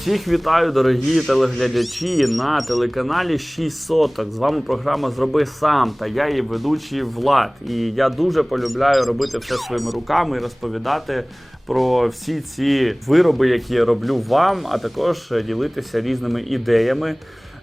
Всіх вітаю, дорогі телеглядачі на телеканалі 6 соток. З вами програма Зроби сам та я її ведучий Влад. І я дуже полюбляю робити все своїми руками і розповідати про всі ці вироби, які я роблю вам, а також ділитися різними ідеями.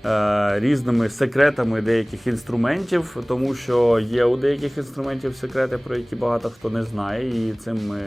е, Різними секретами деяких інструментів, тому що є у деяких інструментів секрети, про які багато хто не знає, і цим ми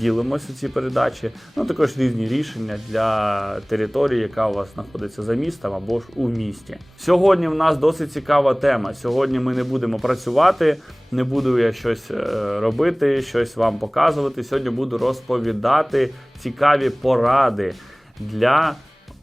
ділимося у цій передачі. Ну також різні рішення для території, яка у вас знаходиться за містом або ж у місті. Сьогодні в нас досить цікава тема. Сьогодні ми не будемо працювати, не буду я щось е, робити, щось вам показувати. Сьогодні буду розповідати цікаві поради для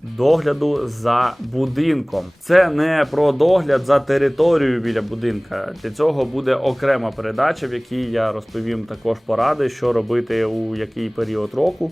догляду за будинком. Це не про догляд за територією біля будинка. Для цього буде окрема передача, в якій я розповім також поради, що робити у який період року.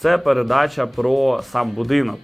Це передача про сам будинок,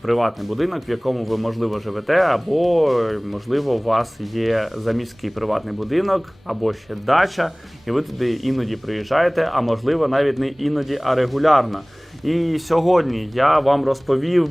приватний будинок, в якому ви можливо живете, або можливо у вас є заміський приватний будинок, або ще дача, і ви туди іноді приїжджаєте, а можливо навіть не іноді, а регулярно. І сьогодні я вам розповів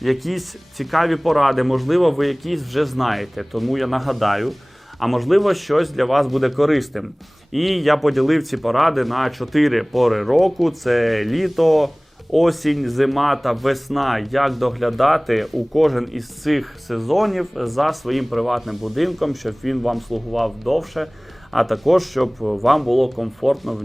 якісь цікаві поради, можливо, ви якісь вже знаєте, тому я нагадаю. А можливо, щось для вас буде корисним. І я поділив ці поради на чотири пори року: це літо, осінь, зима та весна. Як доглядати у кожен із цих сезонів за своїм приватним будинком, щоб він вам слугував довше, а також щоб вам було комфортно в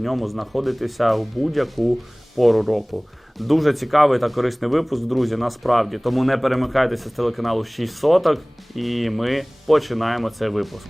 ньому знаходитися у будь-яку пору року. Дуже цікавий та корисний випуск, друзі, насправді. Тому не перемикайтеся з телеканалу 6 соток, і ми починаємо цей випуск.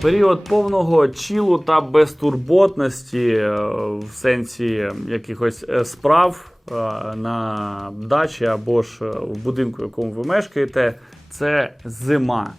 Період повного чілу та безтурботності е, в сенсі якихось е, справ е, на дачі або ж в будинку, в якому ви мешкаєте, це зима.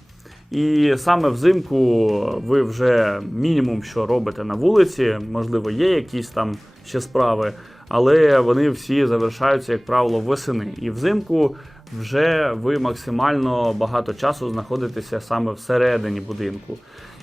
І саме взимку ви вже мінімум, що робите на вулиці, можливо, є якісь там ще справи, але вони всі завершаються, як правило, восени. І взимку вже ви максимально багато часу знаходитеся саме всередині будинку.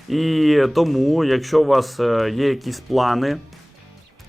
І тому, якщо у вас е, є якісь плани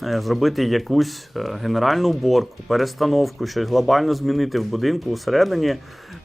зробити якусь е, генеральну уборку, перестановку, щось глобально змінити в будинку всередині,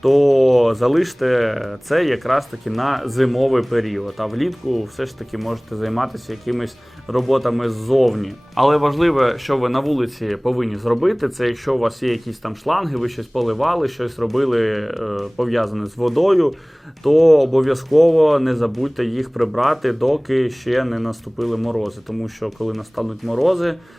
то залиште це якраз таки на зимовий період. А влітку все ж таки можете займатися якимись роботами ззовні. Але важливе, що ви на вулиці повинні зробити, це якщо у вас є якісь там шланги, ви щось поливали, щось робили е, пов'язане з водою, то обов'язково не забудьте їх прибрати, доки ще не наступили морози. Тому що коли настануть морози,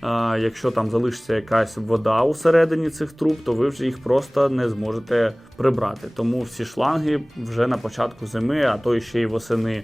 а, якщо там залишиться якась вода усередині цих труб, то ви вже їх просто не зможете прибрати. Тому всі шланги вже на початку зими, а то і ще й восени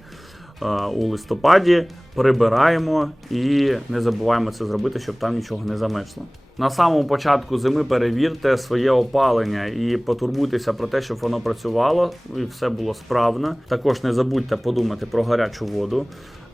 а, у листопаді прибираємо і не забуваємо це зробити, щоб там нічого не замерзло. На самому початку зими перевірте своє опалення і потурбуйтеся про те, щоб воно працювало і все було справно. Також не забудьте подумати про гарячу воду.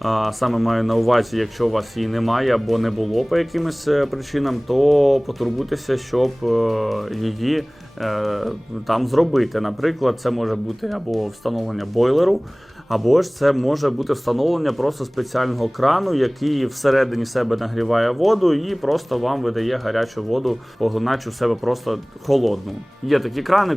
А, Саме маю на увазі, якщо у вас її немає або не було по якимось е, причинам, то потурбуйтеся, щоб е, її е, там зробити. Наприклад, це може бути або встановлення бойлеру, або ж це може бути встановлення просто спеціального крану, який всередині себе нагріває воду і просто вам видає гарячу воду, поглиначу себе просто холодну. Є такі крани,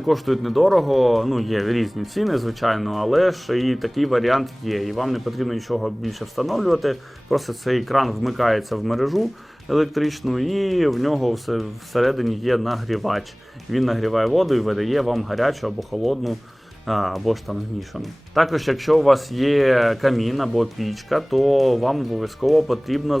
коштують недорого. Ну є різні ціни, звичайно, але ж і такий варіант є. І вам не потрібно нічого більше встановлювати. Просто цей кран вмикається в мережу електричну, і в нього все всередині є нагрівач. Він нагріває воду і видає вам гарячу або холодну. Або ж там змішану. Також, якщо у вас є камін або пічка, то вам обов'язково потрібно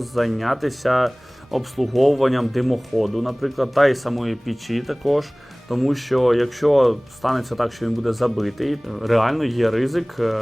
зайнятися обслуговуванням димоходу, наприклад, та й самої печі також. Тому що якщо станеться так, що він буде забитий, реально є ризик е,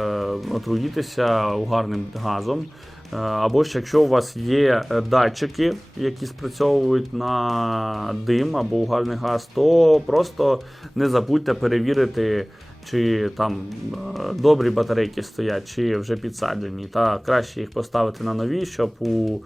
отруїтися угарним газом. Е, Або ж якщо у вас є е, датчики, які спрацьовують на дим або угальний газ, то просто не забудьте перевірити, чи там е, добрі батарейки стоять, чи вже підсаджені. Та краще їх поставити на нові, щоб у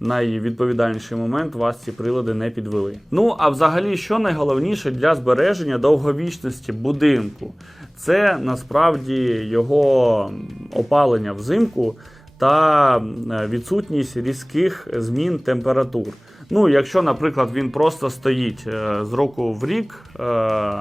найвідповідальніший момент вас ці прилади не підвели. Ну а взагалі, що найголовніше для збереження довговічності будинку, це насправді його опалення взимку та е, відсутність різких змін температур. Ну, якщо, наприклад, він просто стоїть е, з року в рік,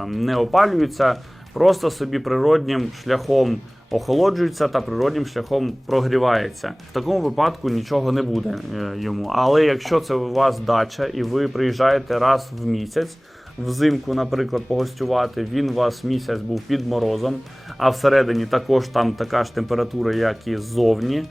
не опалюється, просто собі природнім шляхом охолоджується та природнім шляхом прогрівається. В такому випадку нічого не буде е, йому. Але якщо це у вас дача і ви приїжджаєте раз в місяць, взимку, наприклад, погостювати, він у вас місяць був під морозом, а всередині також там така ж температура, як і ззовні.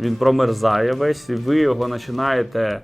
Він промерзає весь, і ви його починаєте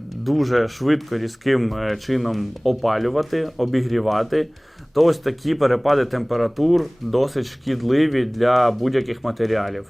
дуже швидко різким е, чином опалювати, обігрівати. То ось такі перепади температур досить шкідливі для будь-яких матеріалів.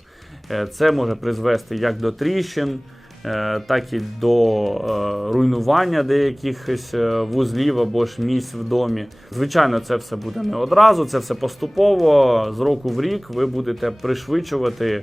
Е, Це може призвести як до тріщин, е, так і до е, руйнування деяких е, вузлів або ж місць в домі. Звичайно, це все буде не одразу, це все поступово. З року в рік ви будете пришвидшувати е,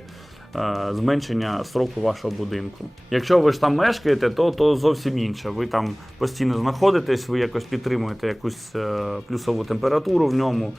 зменшення строку вашого будинку. Якщо ви ж там мешкаєте, то, то зовсім інше. Ви там постійно знаходитесь, ви якось підтримуєте якусь е, плюсову температуру в ньому.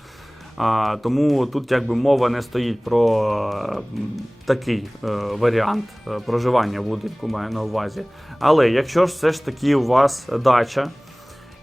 А, тому тут якби мова не стоїть про е, такий е, варіант е, проживання в будинку, маю на увазі. Але якщо ж все ж таки у вас дача,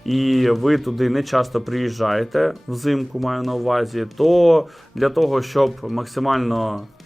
і ви туди не часто приїжджаєте взимку, маю на увазі, то для того, щоб максимально е,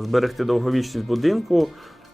зберегти довговічність будинку,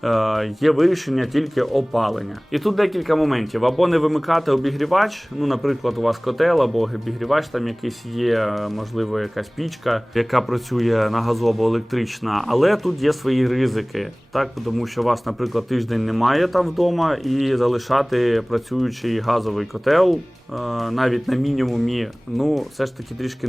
е, є вирішення тільки опалення. І тут декілька моментів: або не вимикати обігрівач. Ну, наприклад, у вас котел або обігрівач там якийсь є, е, можливо, якась пічка, яка працює на газу або електрична. Але тут є свої ризики, так тому що у вас, наприклад, тиждень немає там вдома, і залишати працюючий газовий котел. Е, Навіть на мінімумі, ну все ж таки трішки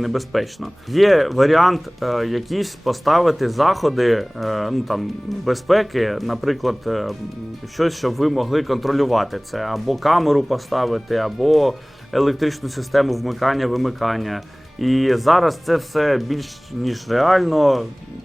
небезпечно. Є варіант е, якісь поставити заходи е, ну там безпеки, наприклад, щось, щоб ви могли контролювати це, або камеру поставити, або електричну систему вмикання-вимикання. І зараз це все більш ніж реально.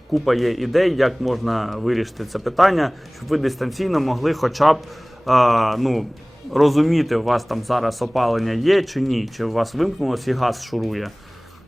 Купа є ідей, як можна вирішити це питання, щоб ви дистанційно могли хоча б а, ну, розуміти, у вас там зараз опалення є чи ні, чи у вас вимкнулось і газ шурує.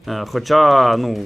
Е, Хоча ну,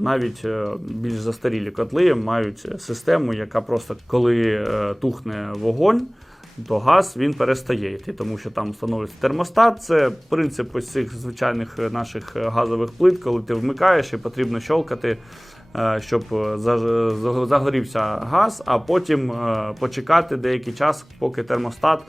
навіть е, більш застарілі котли мають систему, яка просто коли е, тухне вогонь, то газ він перестає йти, тому що там встановлюється термостат. Це принцип ось цих звичайних наших газових плит, коли ти вмикаєш і потрібно щолкати, щоб загорівся газ, а потім почекати деякий час, поки термостат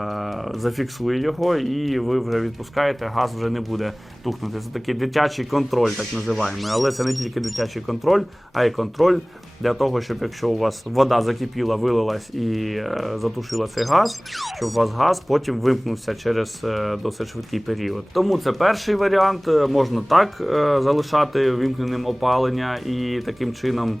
зафіксує його, і ви вже відпускаєте, газ вже не буде тухнути. Це такий дитячий контроль, так називаємо. Але це не тільки дитячий контроль, а й контроль для того, щоб якщо у вас вода закипіла, вилилась і е, затушила цей газ, щоб у вас газ потім вимкнувся через е, досить швидкий період. Тому це перший варіант. Е, Можна так е, залишати вимкненим опалення і таким чином.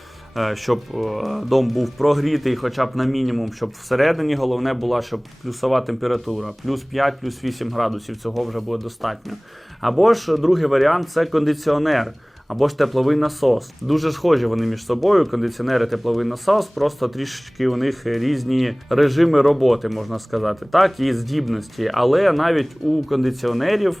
Е, Щоб е, дом був прогрітий, хоча б на мінімум, щоб всередині головне була, щоб плюсова температура, плюс 5, плюс 8 градусів, цього вже буде достатньо. Або ж другий варіант це кондиціонер, або ж тепловий насос. Дуже схожі вони між собою. Кондиціонер і тепловий насос, просто трішечки у них різні режими роботи, можна сказати, так, і здібності. Але навіть у кондиціонерів,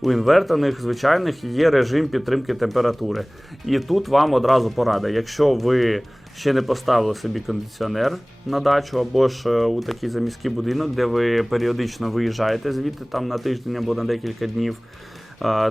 у інверторних звичайних є режим підтримки температури. І тут вам одразу порада. Якщо ви ще не поставили собі кондиціонер на дачу, або ж е, у такий заміський будинок, де ви періодично виїжджаєте звідти там на тиждень або на декілька днів.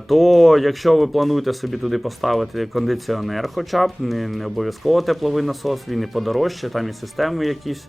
То якщо ви плануєте собі туди поставити кондиціонер, хоча б не, не обов'язково тепловий насос, він і подорожче, там і системи якісь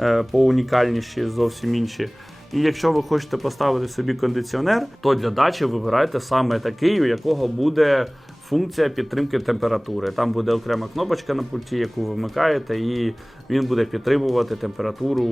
е, поунікальніші, зовсім інші. І якщо ви хочете поставити собі кондиціонер, то для дачі вибирайте саме такий, у якого буде функція підтримки температури. Там буде окрема кнопочка на пульті, яку ви вмикаєте, і він буде підтримувати температуру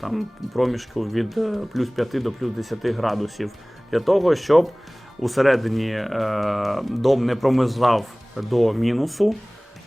там проміжку від е, плюс 5 до плюс 10 градусів для того, щоб усередині е, дом не промерзав до мінусу.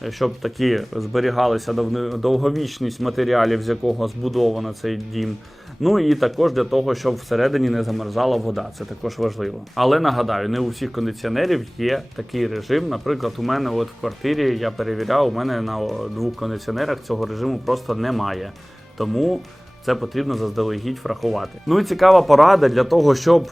щоб такі зберігалися довговічність матеріалів, з якого збудовано цей дім. Ну і також для того, щоб всередині не замерзала вода. Це також важливо. Але нагадаю, не у всіх кондиціонерів є такий режим. Наприклад, у мене от в квартирі я перевіряв, у мене на двох кондиціонерах цього режиму просто немає. Тому це потрібно заздалегідь врахувати. Ну і цікава порада для того, щоб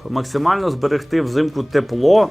максимально зберегти взимку тепло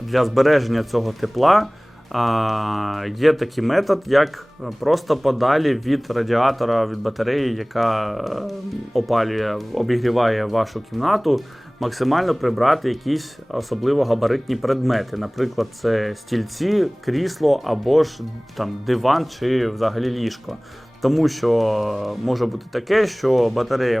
для збереження цього тепла. А, є такий метод, як просто подалі від радіатора, від батареї, яка е, опалює, обігріває вашу кімнату, максимально прибрати якісь особливо габаритні предмети. Наприклад, це стільці, крісло або ж там диван чи взагалі ліжко. Тому що може бути таке, що батарея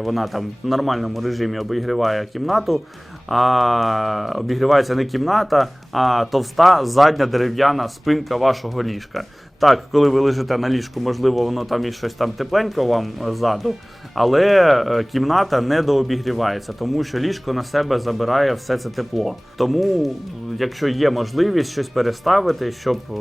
вона там в нормальному режимі обігріває кімнату, а обігрівається не кімната, а товста задня дерев'яна спинка вашого ліжка. Так, коли ви лежите на ліжку, можливо, воно там і щось там тепленько вам е, ззаду, але е, кімната не дообігрівається, тому що ліжко на себе забирає все це тепло. Тому, якщо є можливість щось переставити, щоб е,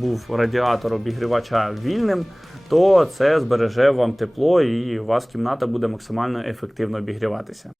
був радіатор обігрівача вільним, то це збереже вам тепло і у вас кімната буде максимально ефективно обігріватися.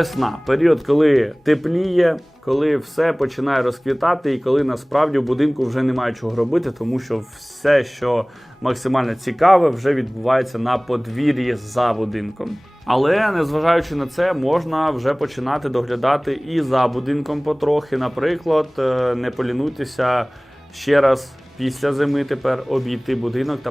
Весна період, коли тепліє, коли все починає розквітати, і коли насправді в будинку вже немає чого робити, тому що все, що максимально цікаве, вже відбувається на подвір'ї за будинком. Але незважаючи на це, можна вже починати доглядати і за будинком потрохи. Наприклад, е, не полінуйтеся ще раз після зими тепер обійти будинок та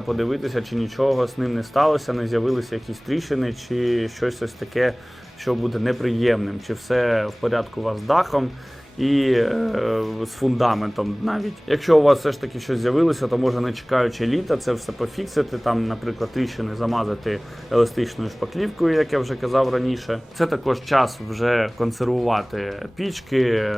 подивитися, чи нічого з ним не сталося, не з'явилися якісь тріщини, чи щось ось таке, що буде неприємним, чи все в порядку у вас з дахом. І е, з фундаментом навіть. Якщо у вас все ж таки щось з'явилося, то можна не чекаючи літа, це все пофіксити. Там, наприклад, тріщини замазати еластичною шпаклівкою, як я вже казав раніше. Це також час вже консервувати пічки,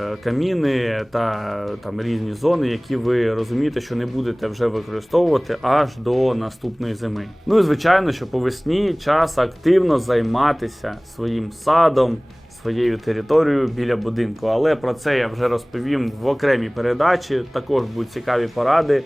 каміни та там різні зони, які ви розумієте, що не будете вже використовувати аж до наступної зими. Ну і звичайно, що по весні час активно займатися своїм садом своєю територією біля будинку. Але про це я вже розповім в окремій передачі. Також будуть цікаві поради,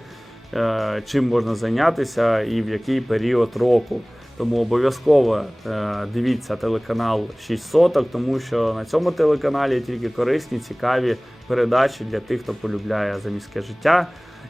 е, чим можна зайнятися і в який період року. Тому обов'язково е, дивіться телеканал 6 соток, тому що на цьому телеканалі тільки корисні, цікаві передачі для тих, хто полюбляє заміське життя.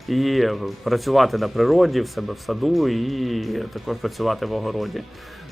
І працювати на природі, в себе в саду, і також працювати в огороді.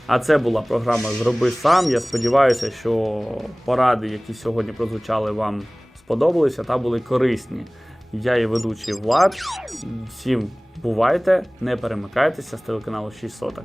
А це була програма Зроби сам. Я сподіваюся, що поради, які сьогодні прозвучали, вам сподобалися та були корисні. Я і ведучий Влад. Всім бувайте, не перемикайтеся з телеканалу 6 соток.